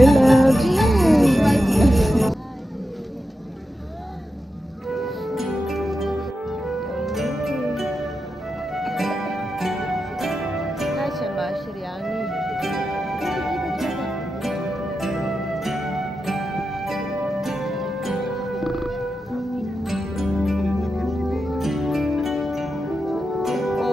Manila.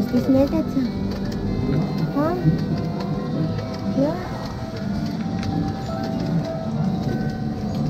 Знаеш ли смятаца? А? Я?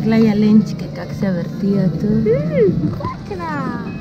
Гледай ленчика как се въртият.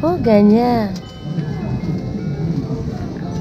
Огъня!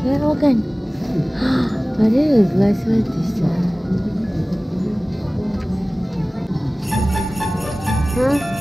Е, огън! Мария, изгласвайте се. Huh?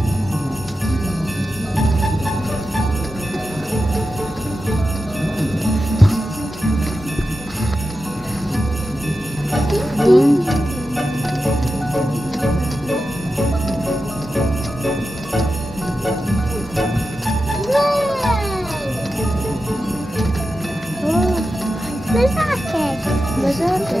Hm? Leżakę.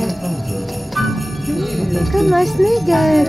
Kan masz sneger.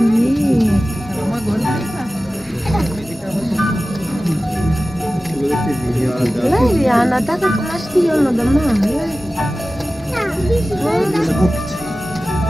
Nie. Lei Liana, taka masz ti ono da ma.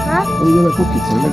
Ha? Ovo je kukica, ne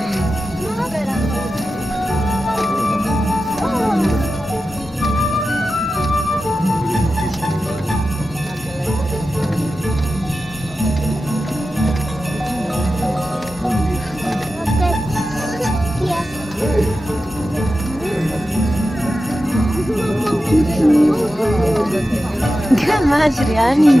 ga? Tu. Kukica, ne Kan masz Riani?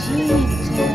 Žice.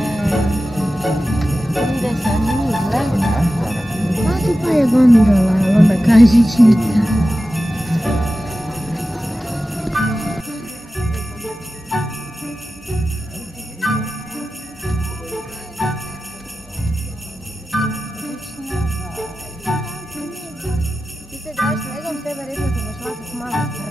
Ide sa njim, gledaj. A pa je gondola,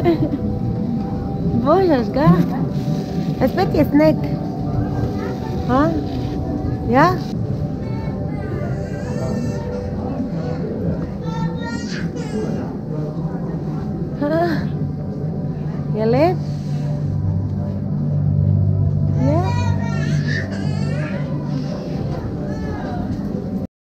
Բոժ գա։ Ես պետք է սնեք։ Հա։ Յա։ Հա։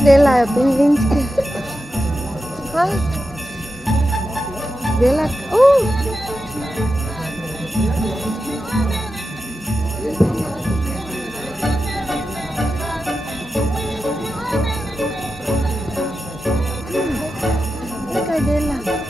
Ôi, đây là Penguinski. Hả? Đây là... Oh! Cái đây là...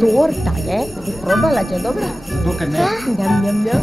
Torta, eh? Provala, c'è no dobra? Tu che ne? Miam, miam, miam.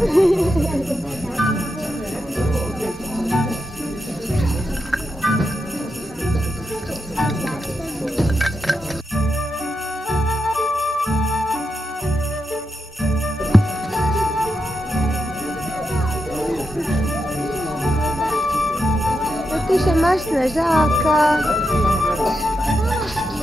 Ty się masz leżaka.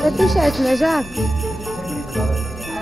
Wat is uit mijn zak? Mam,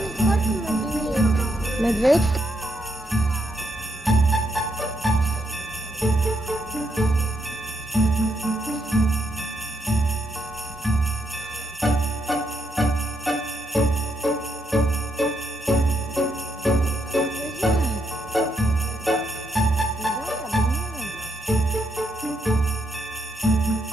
ik pak niet. Met?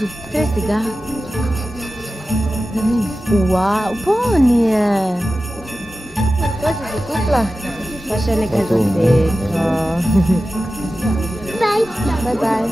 su stresiga. Wow, buonie! Quasi si cupla. Faccia ne che Bye bye. Bye bye.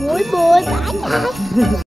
Muy buồn. Bye bye.